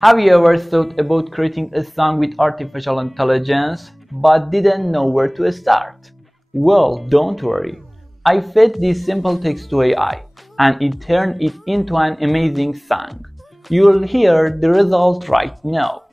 Have you ever thought about creating a song with artificial intelligence but didn't know where to start? Well, don't worry. I fed this simple text to AI and it turned it into an amazing song. You'll hear the result right now.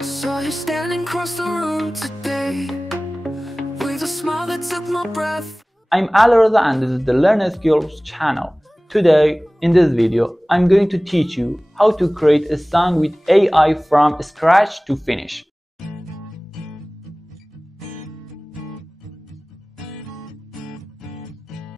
Saw you standing across the room today with a smile that took my breath. I'm Alroza and this is the Learnoo Skills channel. Today, in this video, I'm going to teach you how to create a song with AI from scratch to finish.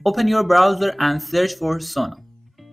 Open your browser and search for Suno.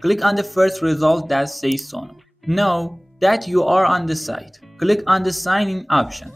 Click on the first result that says Suno. Know that you are on the site. Click on the sign in option.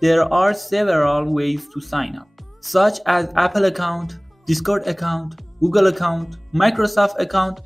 There are several ways to sign up, such as Apple account, Discord account, Google account, Microsoft account,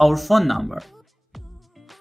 our phone number.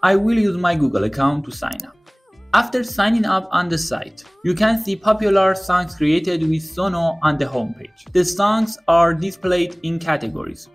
I will use my Google account to sign up. After signing up on the site, you can see popular songs created with Suno on the homepage. The songs are displayed in categories.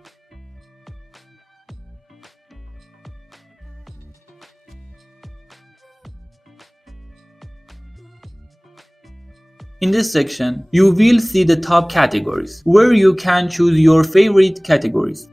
In this section, you will see the top categories, where you can choose your favorite categories.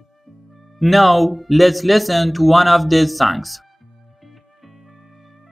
Now, let's listen to one of these songs.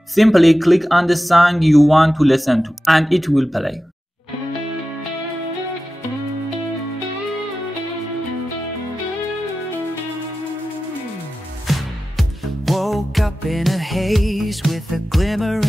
Simply click on the song you want to listen to, and it will play. Woke up in a haze with a glimmer.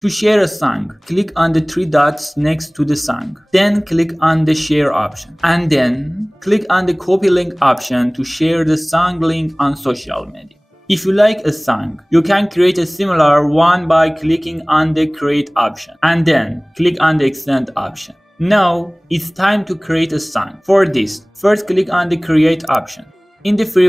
To share a song, click on the three dots next to the song. Then click on the share option. And then click on the copy link option to share the song link on social media. If you like a song, you can create a similar one by clicking on the create option and then click on the extend option. Now it's time to create a song. For this, first click on the create option. In the free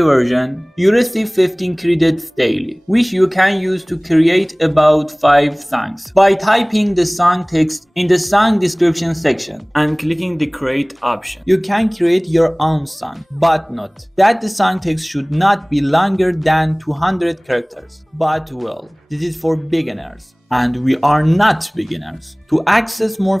version, you receive 15 credits daily, which you can use to create about 5 songs by typing the song text in the song description section and clicking the create option. You can create your own song, but note that the song text should not be longer than 200 characters. But well, this is for beginners and we are not beginners. To access more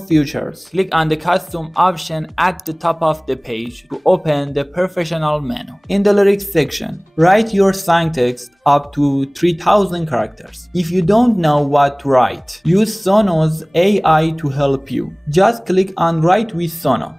features, click on the custom option at the top of the page to open the professional menu. In the lyrics section, write your song text up to 3000 characters. If you don't know what to write, use Suno's AI to help you. Just click on write with Suno.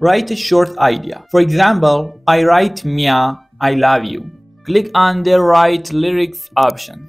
Write a short idea. For example, I write Mia, I love you. Click on the write lyrics option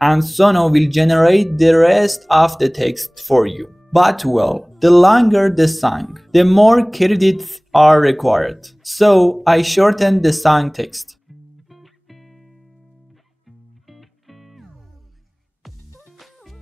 and Suno will generate the rest of the text for you. But well, the longer the song, the more credits are required. So I shortened the song text.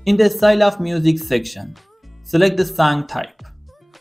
In the style of music section, select the song type.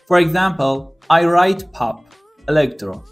For example, I write pop, electro,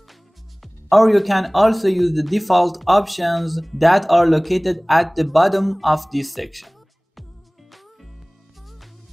or you can also use the default options that are located at the bottom of this section.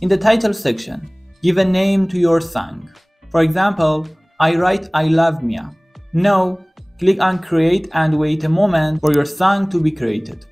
In the title section, give a name to your song. For example, I write I love Mia. Now, click on create and wait a moment for your song to be created.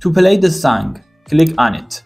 To play the song, click on it.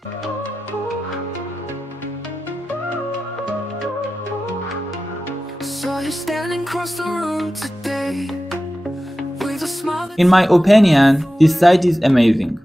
In my opinion, this site is amazing.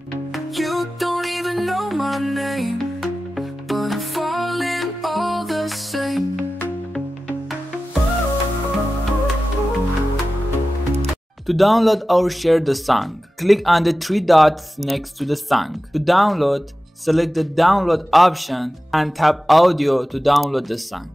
you don't even know my name, but I'm falling all the same. To download or share the song, click on the three dots next to the song. To download, select the download option and tap audio to download the song.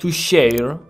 To share,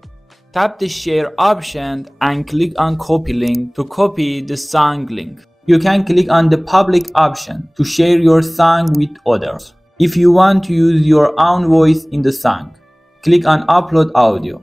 tap the share option and click on copy link to copy the song link. You can click on the public option to share your song with others. If you want to use your own voice in the song, click on upload audio.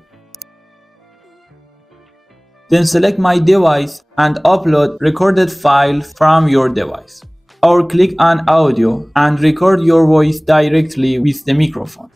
Then select my device and upload recorded file from your device. Or click on audio and record your voice directly with the microphone.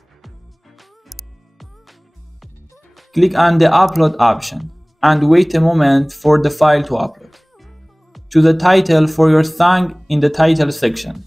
Click on the upload option and wait a moment for the file to upload. Choose a title for your song in the title section.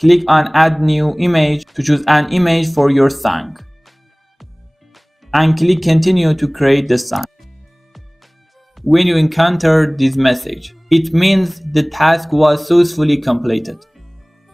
Click on add new image to choose an image for your song. And click continue to create the song. When you encounter this message, it means the task was successfully completed.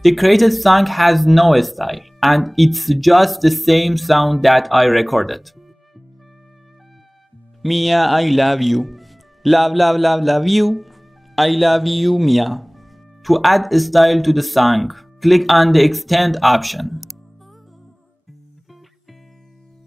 The created song has no style and it's just the same sound that I recorded. Mia, I love you. Love, love, love, love you. I love you, Mia. To add a style to the song, click on the extend option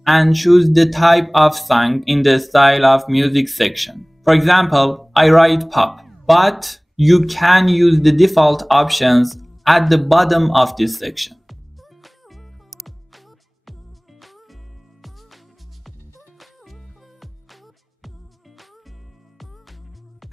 and choose the type of song in the style of music section. For example, I write pop, but you can use the default options at the bottom of this section.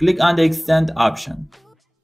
Click on the extend option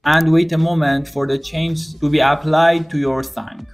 and wait a moment for the change to be applied to your song.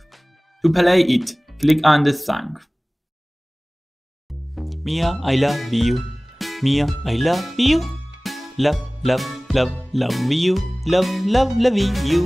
To play it, click on the song. Mia, I love you. Mia, I love you. Love, love, love, love you. Love, love, love you.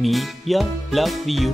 Mia, love you.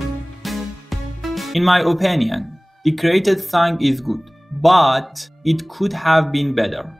In my opinion, the created song is good, but it could have been better.